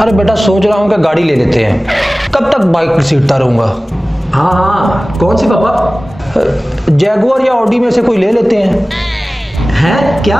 अरे बेटा सोच रहा हूँ कि गाड़ी ले लेते हैं। कब तक बाइक पर सीटता रहूँगा? हाँ हाँ। कौन सी पापा? जैगुआर या ऑडी में से कोई ले लेते हैं। हैं? क्या?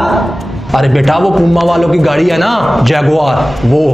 अरे बेटा वो पुम्मा वालों की गाड़ी है ना जैगुआर वो।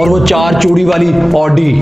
और वो चार चूड़ी वाली ऑडी।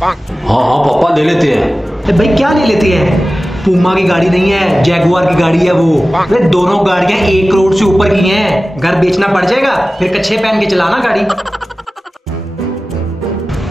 हाँ हाँ पापा ले लेते हैं। ए भाई क्या ले लेते हैं? पूमा की गाड़ी नहीं है जैगुआर की गाड़ी है वो। अरे दोनों गाड़ियाँ एक करोड़ से ऊपर की हैं। घर बेचना पड़ जाएगा फिर कच्छे पहन के चलाना गाड़ी।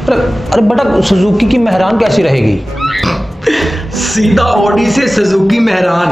अरे अरे बेटा सुजुकी की मेहरान कैसी रहेगी? सीधा ऑडी से सुजुकी मेहरान।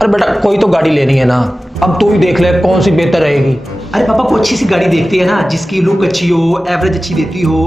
अरे बेटा कोई तो गाड़ी लेनी है ना। अब तू ही देख ले कौन सी बेहतर रहेगी। अरे पापा को अच्छी सी गाड़ी देखती है ना जिसकी लुक अच्छी हो एवरेज अच्छी देती हो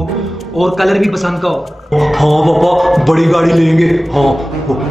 और कलर भी पसंद का हो। हाँ पापा बड़ी गाड़ी लेंगे। हाँ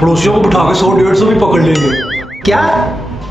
पड़ोसियों को बिठा के सौ डेढ़ सौ भी पकड़ लेंगे। क्या?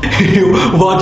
वाह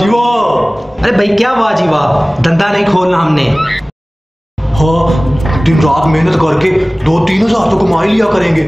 अरे भाई क्या वाह जी वाह धंधा नहीं खोलना हमने। हाँ दिन रात मेहनत करके दो तीन हज़ार तो कमा ही लिया करेंगे।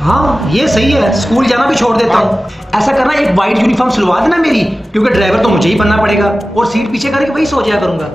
हाँ ये सही है। स्कूल जाना भी छोड़ देता हूँ। ऐसा करना एक वाइट यूनिफॉर्म सिलवा देना मेरी क्योंकि ड्राइवर तो मुझे ही बनना पड़ेगा। और सीट पीछे करके वही सो जाया करूँगा।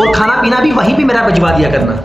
और खाना पीना भी वहीं पे मेरा भिजवा दिया करना।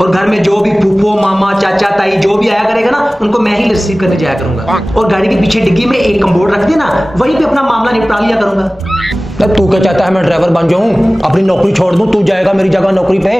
और घर में जो भी फूफो मामा चाचा ताई जो भी आया करेगा ना उनको मैं ही रिसीव करने जाया करूँगा। और गाड़ी के पीछे डिग्गी में एक कम्बोर्ड रख देना वहीं पे अपना मामला निपटा लिया करूँगा। तू क्या चाहता है मैं ड्राइवर बन जाऊँ? अपनी नौकरी छोड़ दूँ तू जाएगा मेरी जगह नौकरी पे।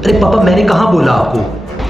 अरे पापा मैंने कहाँ बोला आपको?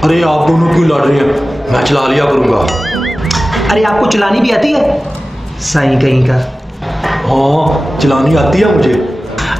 अरे आप दोनों क्यों लड़ रहे हैं? मैं चला लिया करूँगा। अरे आपको चलानी भी आती है? साई कहीं का। हाँ चलानी आती है मुझे।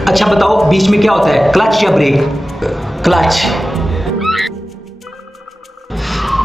अच्छा बताओ बीच में क्या होता है? क्लच या ब्रेक? क्लच।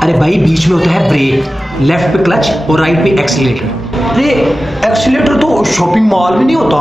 अरे भाई बीच में होता है ब्रेक। लेफ़्ट पे क्लच और राइट पे एक्सीटर अरे एक्सीटर तो शॉपिंग मॉल में नहीं होता।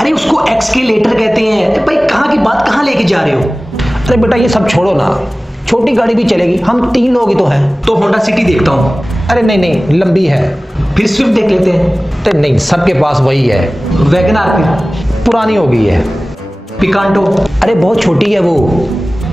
अरे उसको एक्सकेलेटर कहते हैं। भाई कहाँ की बात? कहाँ लेके जा रहे हो? अरे बेटा ये सब छोड़ो ना। छोटी गाड़ी भी चलेगी। हम तीन लोग ही तो हैं। तो होंडा सिटी देखता हूँ। अरे नहीं नहीं लंबी है। फिर स्विफ्ट देख लेते हैं। तो नहीं सबके पास वही है। वैगन आर पुरानी हो गई है। पिकांटो अरे बहुत छोटी है वो।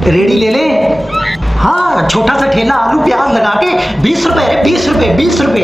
रेडी ले लें? हाँ छोटा सा ठेला आलू प्याज लगा के बीस रुपए अरे बीस रुपए बीस रुपए।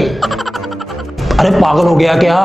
अरे पागल हो गया क्या?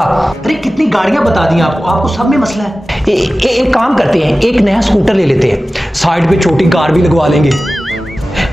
अरे कितनी गाड़ियाँ बता दी आपको। आपको सब में मसला है। ए, ए, एक काम करते हैं एक नया स्कूटर ले लेते हैं। साइड पे छोटी कार भी लगवा लेंगे।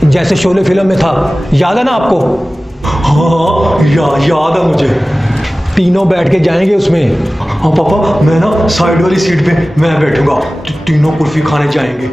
जैसे शोले फ़िल्म में था याद है ना आपको? हाँ या, याद है मुझे। तीनों बैठ के जाएँगे उसमें। हाँ पापा मैं ना साइड वाली सीट पे मैं बैठूँगा। तीनों कुल्फी खाने जाएँगे।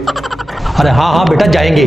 अरे हाँ हाँ बेटा जाएँगे।